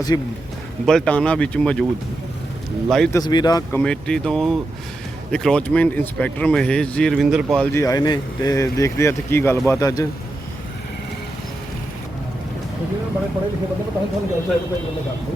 ਅਸੀਂ ਬਲਟਾਨਾ ਵਿੱਚ ਮੌਜੂਦ। ਲਾਈਵ ਤਸਵੀਰਾਂ ਕਮੇਟੀ ਤੋਂ ਇਕਰੋਚਮੈਂਟ ਇੰਸਪੈਕਟਰ ਮਹੇਸ਼ ਜੀ, ਰਵਿੰਦਰਪਾਲ ਜੀ ਆਏ ਨੇ ਤੇ ਦੇਖਦੇ ਆ ਇੱਥੇ ਕੀ ਗੱਲਬਾਤ ਅੱਜ। ਜਿਹੜੇ ਬੜੇ ਪੜ੍ਹੇ ਲਿਖੇ ਬੰਦੇ ਪਤਾ ਨਹੀਂ ਤੁਹਾਨੂੰ ਗੱਲ ਸਾਈਡ ਤੇ ਗੱਲ ਕਰਦੇ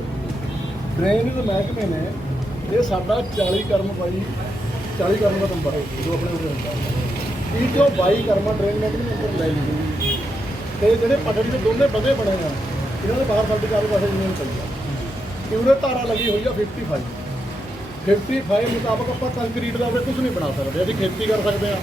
ਡਰੇਨੇਜ ਮਹਿਕਮੇ ਨੇ ਇਹ ਸਾਡਾ 40 ਕਰਮ ਪਾਈ 40 ਕਰਮ ਦਾ ਨੰਬਰ ਹੈ, ਜੋ ਆਪਣੇ ਉਰੇ ਹੁੰਦਾ। ਇਹ ਜੋ 22 ਕਰਮਾ ਡਰੇਨ ਮਹਿਕਮੇ ਨੇ ਉੱਪਰ ਲੈ ਲਈ ਤੇ ਜਿਹੜੇ ਪਟੜੀ ਦੇ ਦੋਨੇ ਬੰਦੇ ਬਣੇ ਆ ਇਹਨਾਂ ਦੇ ਬਾਹਰ ਸਾਡੇ ਚਾਰ ਪਾਸੇ ਜ਼ਮੀਨ ਪਈ ਆ। ਤੇ ਉਹਦੇ ਧਾਰਾ ਲੱਗੀ ਹੋਈ ਆ 55 55 ਮੁਤਾਬਕ ਆਪਾਂ ਕੰਕਰੀਟ ਦਾ ਕੁਝ ਨਹੀਂ ਬਣਾ ਸਕਦੇ। ਅਸੀਂ ਖੇਤੀ ਕਰ ਸਕਦੇ ਆ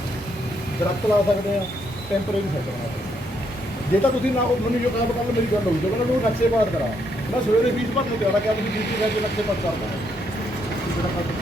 ਦਰਖਤ ਲਾ ਸਕਦੇ ਆ ਟੈਂਪਰੇਰੀ ਸੈਟ ਬਣਾ ਸਕਦੇ। ਜੇ ਤਾਂ ਤੁਸੀਂ ਨਾ ਉਹ ਮੈਨੂੰ ਜੋ ਕੰਮ ਕਰ ਲਓ ਮੇਰੀ ਗੱਲ ਹੋਈ ਜੋ ਕਹਿੰਦਾ ਮੈਨੂੰ ਨਕਸ਼ੇ ਪਾਸ ਕਰਾ ਮੈਂ ਸਵੇਰੇ ਫੀਸ ਨੂੰ ਤਿਆਰ ਆ ਕਿ ਤੁਸੀਂ ਡਿਊਟੀ ਕਰਕੇ ਨਕਸ਼ੇ ਪਾਸ ਕਰਦਾ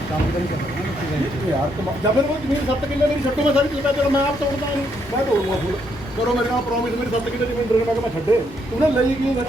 ਕੰਮ ਤਾਂ ਨਹੀਂ ਕਰਨਾ ਯਾਰ ਕਮਾ- ਜਾਂ ਫਿਰ ਉਹ ਜ਼ਮੀਨ 7 ਕਿੱਲੇ ਮੇਰੀ ਛੱਡੋ ਮੈਂ ਸਾਰੀ ਚੀਜ਼ਾਂ ਚਲੋ ਮੈਂ ਆਪ ਤੋੜਦਾ ਇਹਨੂੰ ਮੈਂ ਤੋੜੂਗਾ ਫੁੱਲ। ਕਰੋ ਮੇਰੇ ਨਾਲ ਪ੍ਰੋਮਿਸ ਮੇਰੀ 7 ਕਿੱਲੇ ਜ਼ਮੀਨ ਡਰੇਨ ਮੈਂ ਕਿਹਾ ਮੈਂ ਛੱਡੇ। ਲਈ ਕਿਉਂ ਫਿਰ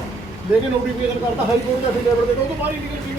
ਲੈ ਕੇ ਨੋਟੀਫਿਕੇਸ਼ਨ ਕਰਤਾ ਹਾਈ ਕੋਰਟ ਦਾ ਲੈਵਲ ਦੇ ਉਹ ਤੋਂ ਬਾਹਰ ਹੀ ਨਿਕਲ ਕੀ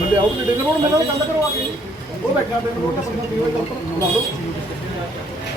ਬੰਦੇ ਆਉਟ ਦੇ ਕੋਲ ਮੇਰੇ ਨਾਲ ਗੱਲ ਕਰਵਾ ਕੇ। ਉਹ ਬੈਠਾ ਤੇ ਮੈਨੂੰ ਕਹਿੰਦਾ ਬੰਦਾ ਹੋਏ ਗੱਲ ਬੁਲਾ ਲਓ।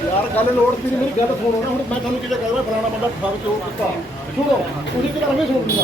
ਯਾਰ, ਗੱਲ ਲੋੜ ਸੀ ਮੇਰੀ ਗੱਲ ਸੁਣੋ ਨਾ, ਹੁਣ ਮੈਂ ਤੁਹਾਨੂੰ ਕਿਤੇ ਕਹਿ ਰਿਹਾ ਫਲਾਣਾ ਬੰਦਾ ਠੱਗ ਚੋਰ ਦਿੱਤਾ ਸੁਣੋ ਤੁਸੀਂ ਕਿਤੇ ਐਵੇਂ ਸੁਣ ਨਹੀਂ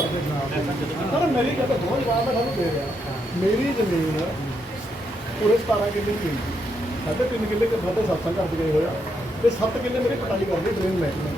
ਸਰ ਮੇਰੀ ਗੱਲ ਸੁਣੋ ਜਵਾਬ ਮੈਂ ਤੁਹਾਨੂੰ ਦੇ ਰਿਹਾ। ਮੇਰੀ ਜ਼ਮੀਨ ਪੂਰੇ 17 ਕਿੱਲੇ ਦੀ ਹੈ। ਸਾਢੇ ਤਿੰਨ ਕਿੱਲੇ ਕੇ ਸਾਡੇ ਸੱਤਾਂ ਘਰ ਚ ਗਏ ਹੋਇਆ ਤੇ 7 ਕਿੱਲੇ ਮੇਰੀ ਪਟਾਈ ਕਰਦੀ ਡਰੇਨ ਮਹਿਕਮੇ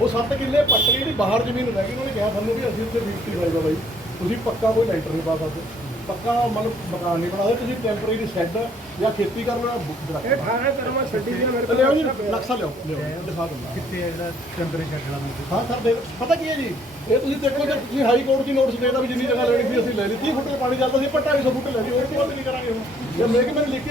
ਉਹ 7 ਕਿੱਲੇ ਪੱਟ ਕੇ ਜਿਹੜੀ ਬਾਹਰ ਜ਼ਮੀਨ ਰਹਿ ਗਈ ਉਹਨੇ ਕਿਹਾ ਸਾਨੂੰ ਵੀ ਅਸੀਂ ਉੱਥੇ ਵੀਕਤੀ ਹੋਏਗਾ ਬਾਈ। ਤੁਸੀਂ ਪੱਕਾ ਕੋਈ ਲੈਂਟਰ ਨਹੀਂ ਪਾ ਸਕਦੇ। ਪੱਕਾ ਮਤਲਬ ਮਕਾਨ ਨਹੀਂ ਬਣਾ ਸਕਦੇ ਤੁਸੀਂ ਟੈਂਪਰੇਰੀ ਸ਼ੈੱਡ ਜਾਂ ਖੇਤੀ ਕਰਨਾ ਇਹ 18 ਕਰਮਾ ਛੱਡੀ ਦੀਆਂ ਮੇਰੇ ਲਿਆਓ ਜੀ ਨਕਸ਼ਾ ਲਿਆਓ ਲਿਆਓ ਦਿਖਾ ਦਿੰਦਾ ਕਿੱਥੇ ਹੈ ਜਿਹੜਾ ਟੈਂਪਰੇਚਰ ਛੱਡਣਾ ਮੈਂ ਹਾਂ ਸਰ ਦੇ ਪਤਾ ਕੀ ਹੈ ਜੀ? ਇਹ ਤੁਸੀਂ ਦੇਖੋ ਜੇ ਤੁਸੀਂ ਹਾਈ ਕੋਰਟ ਦੀ ਨੋਟਿਸ ਦੇਦਾ ਵੀ ਜਿੰਨੀ ਜਗ੍ਹਾ ਲੈਣੀ ਸੀ ਅਸੀਂ ਲੈ ਲਈ। 30 ਫੁੱਟ ਦੇ ਪਾਣੀ ਚੱਲਦਾ ਸੀ ਆਪਾਂ 250 ਫੁੱਟ ਲੈ ਲਈ ਹੋਰ ਕੀ ਬਾਤ ਨਹੀਂ ਕਰਾਂਗੇ ਹੁਣ। ਜੇ ਮੈਂ ਕਿ ਲਿਖ ਕੇ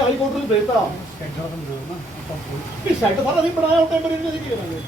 ਹਾਈ ਕੋਰਟ ਨੂੰ ਦੇਤਾ। ਸਕੈਡਰ ਦਾ ਦਿਓ ਨਾ ਕੋਈ ਕਿ ਸੈੱਟ ਸਾਰਾ ਅਸੀਂ ਬਣਾਇਆ ਹੁਣ ਟੈਂਪਰੇਰੀ ਅਸੀਂ ਕੀ ਕਰਾਂਗੇ?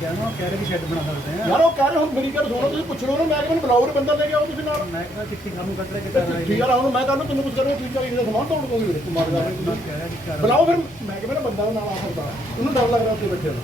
ਕਹਿੰਦਾ ਕਹਿ ਰਹੇ ਕਿ ਸ਼ੈੱਡ ਬਣਾ ਸਕਦੇ ਆ। ਯਾਰ ਉਹ ਕਹਿ ਰਹੇ ਹੁਣ ਮੇਰੀ ਗੱਲ ਸੁਣੋ ਤੁਸੀਂ ਪੁੱਛ ਲਓ ਨਾ ਮੈਂ ਕਿ ਮੈਨੂੰ ਬੁਲਾਓ ਬੰਦਾ ਲੈ ਕੇ ਆਓ ਤੁਸੀਂ ਨਾਲ। ਮੈਂ ਕਿਹਾ ਚਿੱਠੀ ਕੰਮ ਕੱਢ ਰਿਹਾ ਕਿੱਦਾਂ ਠੀਕ ਯਾਰ ਹੁਣ ਮੈਂ ਕੱਲ ਤੈਨੂੰ ਕੁਝ ਕਰੋ ਠੀਕ ਚਾਹੀਦਾ ਦਾ ਸਮਾਨ ਤੋੜ ਦੂੰਗੀ ਵੀਰੇ ਕੁਮਾਰ ਦਾ ਕਹਿ ਕਰ ਬੁਲਾਓ ਫਿਰ ਮੈਂ ਕਿ ਮੇਰਾ ਬੰਦਾ ਨਾਲ ਆ ਸਕਦਾ। ਉਹਨੂੰ ਡਰ ਲੱਗ ਰਿਹਾ ਉੱਥੇ ਬੈਠੇ ਨੂੰ।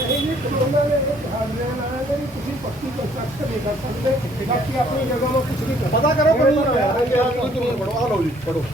ਇਹ ਜੀ ਕਰੋਨਾ ਦੇ ਹਾਜ਼ਰ ਨਾਲ ਹੈ ਤੁਸੀਂ ਪੱਕੀ ਕੰਸਟਰਕਸ਼ਨ ਨਹੀਂ ਕਰ ਸਕਦੇ। ਬਾਕੀ ਆਪਣੀ ਜਗ੍ਹਾ ਨੂੰ ਕੁਝ ਨਹੀਂ ਪਤਾ ਕਰੋ ਕਾਨੂੰਨ ਯਾਰ ਤੁਸੀਂ ਕਾਨੂੰਨ ਪੜੋ ਆ ਲਓ ਜੀ ਪੜੋ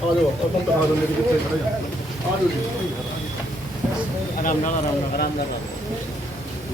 ਆ ਜਾਓ ਆਪਾਂ ਤਾਂ ਆ ਜਾਓ ਮੇਰੇ ਕਿੱਥੇ ਖੜੇ ਆ ਆ ਜਾਓ ਜੀ। ਆਰਾਮ ਨਾਲ ਆਰਾਮ ਨਾਲ ਆਰਾਮ ਨਾਲ।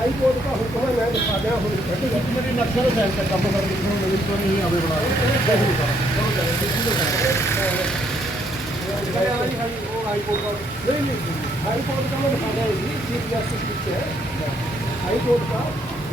ਉਹ ਇਹ ਇਹ ਚੌਧਰੀ ਰੋਡ ਕਿੱਥੇ ਜੀ ਇਹ ਥੋੜਾ ਮੈਨੂੰ ਦਿਓ ਨਾ ਇਹ ਇਹ ਇਹ ਹੈਗਾ ਜੀ ਬਟਾਣਾ ਤੇ ਜਿੰਨੇ ਕਿ ਮੇਰੇ ਇਹ ਚੌਧਰੀ ਰੋਡ ਜਾ ਰਹੀ ਹੈ।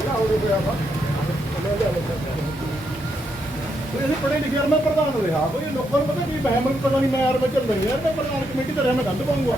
ਇਹ ਦੇਖੋ ਪਾਣੀ 30000 ਸੋਨਾ ਲੋਕਾਂ ਇਹ ਮੈਂ ਪ੍ਰਧਾਨ ਰਿਹਾ। ਕੋਈ ਨੂੰ ਪਤਾ ਕੀ ਮੈਂ ਮੈਨੂੰ ਪਤਾ ਨਹੀਂ ਮੈਂ ਯਾਰ ਮੈਂ ਚੱਲ ਨਹੀਂ ਯਾਰ ਮੈਂ ਪ੍ਰਧਾਨ ਕਮੇਟੀ ਤੇ ਰਿਹਾ ਮੈਂ ਗੰਦ ਪਾਉਂਗਾ।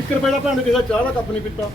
1 ਰੁਪਏ ਦਾ ਨੂੰ ਕਿਸੇ ਚਾਹ ਦਾ ਕੱਪ ਨਹੀਂ ਪੀਤਾ।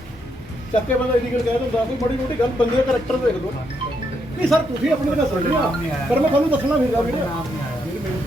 ਚੱਕੇ ਬੰਦਾ ਇਹਦੀ ਗੱਲ ਕਹਿ ਦਿੰਦਾ ਕੋਈ ਬੜੀ ਮੋਟੀ ਗੱਲ ਬੰਦੇ ਦਾ ਕਰੈਕਟਰ ਦੇਖ ਲਓ। ਨਹੀਂ ਸਰ ਤੁਸੀਂ ਆਪਣੇ ਨਾਲ ਸਮਝਿਆ ਪਰ ਮੈਂ ਤੁਹਾਨੂੰ ਦੱਸਣਾ ਫਿਰਦਾ ਵੀਰੇ। ਮੈਨੂੰ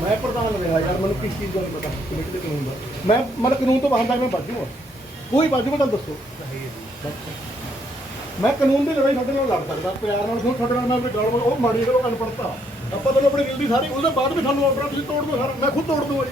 ਮੈਂ ਪ੍ਰਧਾਨ ਰਿਹਾ ਯਾਰ ਮੈਨੂੰ ਕਿਸ ਚੀਜ਼ ਦਾ ਪਤਾ ਕਮੇਟੀ ਦੇ ਕਾਨੂੰਨ ਦਾ। ਮੈਂ ਮਤਲਬ ਕਾਨੂੰਨ ਤੋਂ ਬਾਹਰ ਦਾ ਮੈਂ ਬਾਜੂ ਕੋਈ ਬਾਜੂ ਤਾਂ ਦੱਸੋ। ਮੈਂ ਕਾਨੂੰਨ ਦੀ ਲੜਾਈ ਤੁਹਾਡੇ ਨਾਲ ਲੜ ਸਕਦਾ ਪਿਆਰ ਨਾਲ ਤੁਹਾਨੂੰ ਤੁਹਾਡੇ ਨਾਲ ਮੈਂ ਗੱਲ ਉਹ ਮਾੜੀ ਕਰੋ ਅਨਪੜਤਾ ਆਪਾਂ ਤੁਹਾਨੂੰ ਆਪਣੀ ਗਿਲਦੀ ਸਾਰੀ ਉਹਦੇ ਬਾਅਦ ਵੀ ਤੁਹਾਨੂੰ ਆਪਣਾ ਤੁਸੀਂ ਤੋੜ ਦਿਓ ਸਾਰਾ। ਮੈਂ ਖੁਦ ਤੋੜ ਦੂੰਗਾ ਜੀ।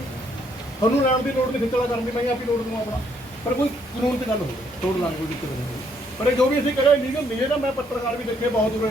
ਤੁਹਾਨੂੰ ਲੈਣ ਦੀ ਲੋੜ ਨਹੀਂ ਖਿੱਚੜਾ ਕਰਨ ਦੀ ਮੈਂ ਆਪ ਤੋੜ ਦੂੰਗਾ ਆਪਣਾ। ਪਰ ਕੋਈ ਕਾਨੂੰਨ ਤੇ ਗੱਲ ਹੋਵੇ ਤੋੜ ਲਾਂਗੇ ਕੋਈ ਦਿੱਕਤ ਨਹੀਂ ਪਰ ਇਹ ਜੋ ਵੀ ਅਸੀਂ ਕਰਿਆ ਲੀਗਲ ਨਹੀਂ ਹੈ ਨਾ ਮੈਂ ਪੱਤਰਕਾਰ ਵੀ ਦੇਖੇ ਬਹੁਤ ਉਰੇ।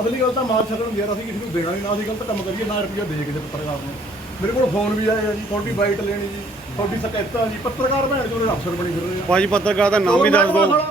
ਅਸਲੀ ਗੱਲ ਤਾਂ ਮਾਲ ਛੱਡਣ ਗਿਆ ਅਸੀਂ ਕਿਸੇ ਨੂੰ ਦੇਣਾ ਨਹੀਂ ਨਾ ਅਸੀਂ ਗਲਤ ਕੰਮ ਕਰੀਏ ਨਾ ਰੁਪਈਆ ਦੇ ਕਿਸੇ ਪੱਤਰਕਾਰ ਨੂੰ। ਮੇਰੇ ਕੋਲ ਫੋਨ ਵੀ ਆਇਆ ਜੀ ਤੁਹਾਡੀ ਬਾਈਟ ਲੈਣੀ ਜੀ ਤੁਹਾਡੀ ਸ਼ਿਕਾਇਤਾਂ ਜੀ ਪੱਤਰਕਾਰ ਭੈਣ ਜੋ ਅਫਸਰ ਬਣੀ ਫਿਰ ਰਹੇ ਆ। ਭਾਜੀ ਪੱਤਰਕਾਰ ਦਾ ਨਾਮ ਵੀ ਦੱਸ ਦਿਓ।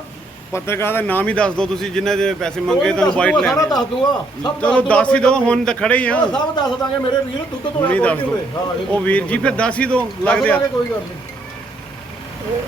ਪੱਤਰਕਾਰ ਦਾ ਨਾਮ ਹੀ ਦੱਸ ਦਿਓ ਤੁਸੀਂ ਜਿਨ੍ਹਾਂ ਦੇ ਪੈਸੇ ਮੰਗੇ ਤੁਹਾਨੂੰ ਬਾਈਟ ਲੈ ਸਾਰਾ ਦੱਸ ਦੂੰਗਾ ਚਲੋ ਦੱਸ ਹੀ ਦਿਓ ਹੁਣ ਤਾਂ ਖੜੇ ਹੀ ਆ। ਸਭ ਦੱਸ ਦਾਂਗੇ ਮੇਰੇ ਵੀਰ ਦੁੱਧ ਤੋਂ ਨਹੀਂ ਦੱਸ ਦਿਓ। ਉਹ ਵੀਰ ਜੀ ਫਿਰ ਦੱਸ ਹੀ ਦਿਓ ਲੱਗਦੇ ਆ। ਕੋਈ ਗੱਲ ਨਹੀਂ।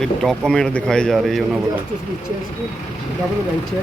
ਇਹ ਡਾਕੂਮੈਂਟ ਦਿਖਾਏ ਜਾ ਰਹੇ ਉਹਨਾਂ ਵੱਲੋਂ। ਹੈ ਡਬਲ ਬੈਂਚ ਹੈ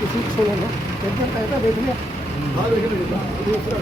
ਤੁਸੀਂ ਸੁਣੋ ਨਾ ਇੱਦਾਂ ਕਹਿੰਦਾ ਦੇਖ ਲਿਆ। ਹਾਂ ਦੇਖ ਲਿਆ ਦੂਸਰਾ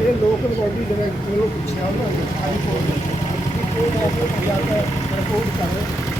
ਇਹ ਲੋਕਲ ਬਾਡੀ ਡਾਇਰੈਕਟਰ ਨੂੰ ਪੁੱਛਿਆ ਉਹਨਾਂ ਨੇ ਹਾਈ ਕੋਰਟ ਨੇ। ਕਿ ਉਹ ਐਸੇ ਰਿਪੋਰਟ ਕਰ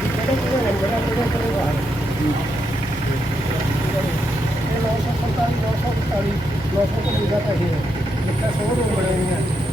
ਕਿਹੜਾ ਕਿਹੜਾ ਨੰਬਰ ਆ ਕਿਹੜਾ ਕਿਹੜਾ ਵਾਰ ਇਹ 947 947 950 ਤਾਂ ਇਹ ਹੈ ਲਿਖਿਆ ਬਣੇ ਹੋਏ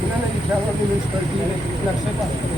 ਇਹਨਾਂ ਨੇ ਲਿਖਿਆ ਵਾ ਮਿਊਨਿਸਪੈਲਿਟੀ ਨੇ ਨਕਸ਼ੇ ਪਾਸ ਕਰੇ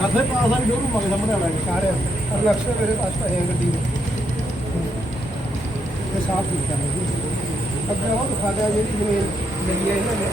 ਨਸੇ ਪਾਸ ਆ ਸ਼ੋਰੂਮ ਆ ਕੇ ਸਾਹਮਣੇ ਸਾਰੇ ਅਰ ਨਕਸ਼ੇ ਮੇਰੇ ਪਾਸ ਤਾਂ ਹੈ ਗੱਡੀ ਦੇ। ਇਹ ਸਾਫ਼ ਲਿਖਿਆ ਹੈ ਜੀ। ਅੱਗੇ ਉਹ ਦਿਖਾ ਦਿਆ ਜਿਹੜੀ ਜ਼ਮੀਨ ਲਈ ਹੈ ਇਹਨਾਂ ਨੇ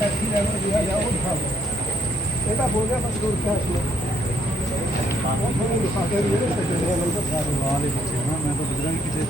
ਟੈਕਸੀ ਲੈਵਲ ਜਿਹੜਾ ਜਾ ਉਹ ਦਿਖਾ ਦਿਓ ਇਹ ਤਾਂ ਹੋ ਗਿਆ ਬਸ ਦੂਰ ਕਿਆ ਸੀ। ਉਹ ਤੁਹਾਨੂੰ ਦਿਖਾ ਕੇ ਜਿਹੜੇ ਸੱਜਣ ਨੇ ਨੰਬਰ ਦਿਖਾ ਦਿਓ। ਵਾਹ ਮੈਂ ਤਾਂ ਗੁਜਰਾਂ ਕਿਸੇ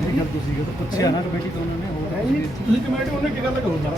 ਇਹ ਗੱਲ ਤੁਸੀਂ ਕਿ ਪੁੱਛਿਆ ਨਾ ਕਮੇਟੀ ਤੋਂ ਉਹਨਾਂ ਨੇ ਹੋਰ ਹੈ ਜੀ ਤੁਸੀਂ ਕਮੇਟੀ ਉਹਨੇ ਕੀ ਗੱਲ ਕਰਦਾ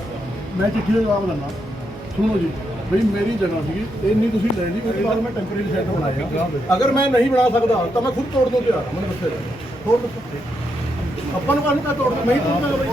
ਮੈਂ ਚਿੱਠੀ ਦਾ ਜਵਾਬ ਦਿੰਦਾ। ਸੁਣੋ ਜੀ ਬਈ ਮੇਰੀ ਜਗ੍ਹਾ ਸੀਗੀ ਇੰਨੀ ਤੁਸੀਂ ਲੈ ਲਈ ਉਹਦੇ ਬਾਅਦ ਮੈਂ ਟੈਂਪਰੇਰੀ ਸ਼ੈਡ ਬਣਾਇਆ ਅਗਰ ਮੈਂ ਨਹੀਂ ਬਣਾ ਸਕਦਾ ਤਾਂ ਮੈਂ ਖੁਦ ਤੋੜ ਦੂੰ ਤਿਆਰ ਹਾਂ, ਮੈਨੂੰ ਦੱਸਿਆ ਹੋਰ ਦੱਸੋ ਆਪਾਂ ਨੂੰ ਕਾਹਨੂੰ ਕਾ ਤੋੜ ਦੂੰ? ਮੈਂ ਹੀ ਤੋੜਦਾ ਬਈ।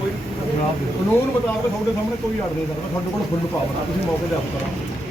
ਕਾਨੂੰਨ ਮੁਤਾਬਕ ਤੁਹਾਡੇ ਸਾਹਮਣੇ ਕੋਈ ਅੜ ਨਹੀਂ ਸਕਦਾ। ਤੁਹਾਡੇ ਕੋਲ ਫੁੱਲ ਪਾਵਰ ਆ ਤੁਸੀਂ ਮੌਕੇ ਤੇ ਅਫਸਰ ਆ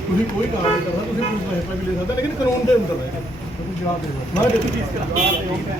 ਤੁਸੀਂ ਕੋਈ ਕਾਰਵਾਈ ਨਹੀਂ ਕਰਦਾ ਤੁਸੀਂ ਪੁਲਿਸ ਦਾ ਹਿੱਸਾ ਵੀ ਲੈ ਸਕਦੇ ਲੇਕਿਨ ਕਾਨੂੰਨ ਦੇ ਅੰਦਰ ਹੈ ਤੁਸੀਂ ਜਵਾਬ ਦੇ ਦਿਓ ਮੈਂ ਦੇਖੀ ਚੀਜ਼ ਕਰਾ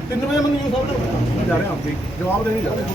ਤਿੰਨ ਵਜੇ ਮੈਨੂੰ ਨਿਊਜ਼ ਸਾਹਿਬ ਦਾ ਮੈਂ ਜਾ ਰਿਹਾ ਆਪੇ ਜਵਾਬ ਦੇਣੀ ਜਾ ਰਿਹਾ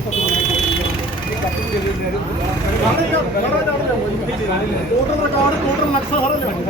ਸਾਰੇ ਜਾ ਸਾਰਾ ਜਾ ਰਿਹਾ ਟੋਟਲ ਰਿਕਾਰਡ ਟੋਟਲ ਨਕਸ਼ਾ ਸਾਰਾ ਲਿਖਾਂਗੇ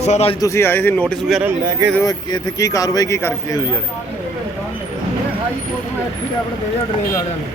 ਸਰ ਅੱਜ ਤੁਸੀਂ ਆਏ ਸੀ ਨੋਟਿਸ ਵਗੈਰਾ ਲੈ ਕੇ ਦਿਓ, ਇੱਥੇ ਕੀ ਕਾਰਵਾਈ ਕੀ ਕਰਕੇ ਹੋਈ ਯਾਰ ਹਾਈ ਕੋਰਟ ਮੈਂ ਆਪਣੇ ਦੇ ਦਿਆ ਡਰੇਨ ਵਾਲਿਆਂ ਨੂੰ।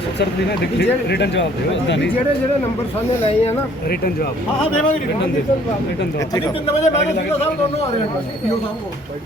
ਸਰ ਤੁਸੀਂ ਨਾ ਰਿਟਰਨ ਜਵਾਬ ਦਿਓ ਇਦਾਂ ਨਹੀਂ। ਜਿਹੜੇ ਜਿਹੜੇ ਨੰਬਰ ਸਾਹਮਣੇ ਲਏ ਆ ਨਾ। ਰਿਟਰਨ ਜਵਾਬ ਹਾਂ ਹਾਂ ਦੇਵਾਂਗੇ ਰਿਟਰਨ ਦੇ ਰਿਟਰਨ ਦਿਓ ਅਸੀਂ ਤਿੰਨ ਵਜੇ ਮੈਂ ਕਿਹਾ ਸਾਹਿਬ ਦੋਨੋਂ ਆ ਰਹੇ ਹਾਂ ਪੀਓ ਸਾਹਿਬ ਕੋਲ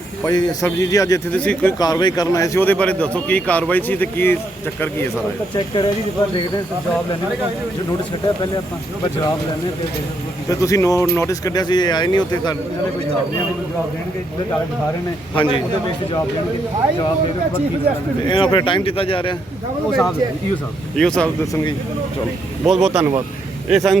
ਭਾਈ ਸਰਬਜੀਤ ਜੀ ਅੱਜ ਇੱਥੇ ਤੁਸੀਂ ਕੋਈ ਕਾਰਵਾਈ ਕਰਨ ਆਏ ਸੀ? ਉਹਦੇ ਬਾਰੇ ਦੱਸੋ ਕੀ ਕਾਰਵਾਈ ਸੀ ਤੇ ਕੀ ਚੱਕਰ ਕੀ ਹੈ ਸਾਰਾ ਇਹ? ਚੈੱਕ ਕਰਿਆ ਜੀ ਜਿੱਦਾਂ ਦੇਖਦੇ ਜਵਾਬ ਲੈਣੇ ਜੋ ਨੋਟਿਸ ਕੱਢਿਆ ਪਹਿਲੇ ਆਪਾਂ ਬਸ ਜਵਾਬ ਲੈਣੇ ਫਿਰ ਦੇਖਦੇ ਤੇ ਤੁਸੀਂ ਨੋਟਿਸ ਕੱਢਿਆ ਸੀ ਇਹ ਆਏ ਨਹੀਂ ਉੱਥੇ ਤਾਂ? ਇਹਨਾਂ ਕੋਈ ਜਵਾਬ ਨਹੀਂ ਜਵਾਬ ਦੇਣਗੇ ਜਿਹੜੇ ਕਾਗਜ਼ ਦਿਖਾ ਰਹੇ ਨੇ ਹਾਂਜੀ। ਉਹਦੇ ਬੇਸ ਤੇ ਜਵਾਬ ਦੇਣਗੇ। ਜਵਾਬ ਦੇ ਕੇ ਤੇ ਇਹਨਾਂ ਫਿਰ ਟਾਈਮ ਦਿੱਤਾ ਜਾ ਰਿਹਾ? ਉਹ ਸਾਹਿਬ ਈਓ ਸਾਹਿਬ। ਇਹੋ ਸਾਹਿਬ ਦੱਸਣਗੇ। ਚਲੋ ਬਹੁਤ ਬਹੁਤ ਧੰਨਵਾਦ। ਇਹ ਸਨ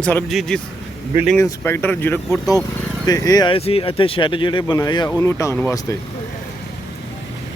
ਸਰਬਜੀਤ ਜੀ ਬਿਲਡਿੰਗ ਇੰਸਪੈਕਟਰ ਜੀਰਕਪੁਰ ਤੋਂ। ਤੇ ਇਹ ਆਏ ਸੀ, ਇੱਥੇ ਸ਼ੈੱਡ ਜਿਹੜੇ ਬਣਾਏ ਆ, ਉਹਨੂੰ ਢਾਉਣ ਵਾਸਤੇ।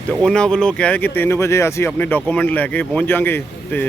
ਤੇ ਉਹਨਾਂ ਵੱਲੋਂ ਕਿਹਾ ਕਿ 3 ਵਜੇ ਅਸੀਂ ਆਪਣੇ ਡਾਕੂਮੈਂਟ ਲੈ ਕੇ ਪਹੁੰਚ ਜਾਾਂਗੇ ਤੇ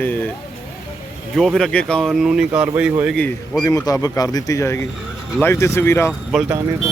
ਜੋ ਫਿਰ ਅੱਗੇ ਕਾਨੂੰਨੀ ਕਾਰਵਾਈ ਹੋਏਗੀ, ਉਹਦੇ ਮੁਤਾਬਕ ਕਰ ਦਿੱਤੀ ਜਾਏਗੀ। ਲਾਈਵ ਤਸਵੀਰਾਂ ਬਲਟਾਨੇ ਤੋਂ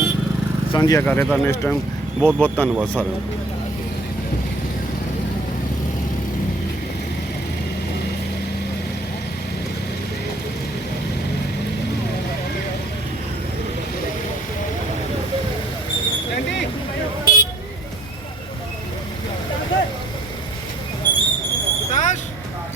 ਸਾਂਝੀਆਂ ਕਰ ਰਿਹਾ ਤਾਂ ਇਸ ਟਾਈਮ ਬਹੁਤ ਬਹੁਤ ਧੰਨਵਾਦ ਸਾਰਿਆਂ ਦਾ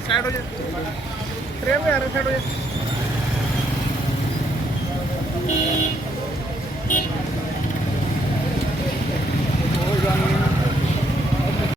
साइड हो जा ट्रेन में आ रहा साइड हो जा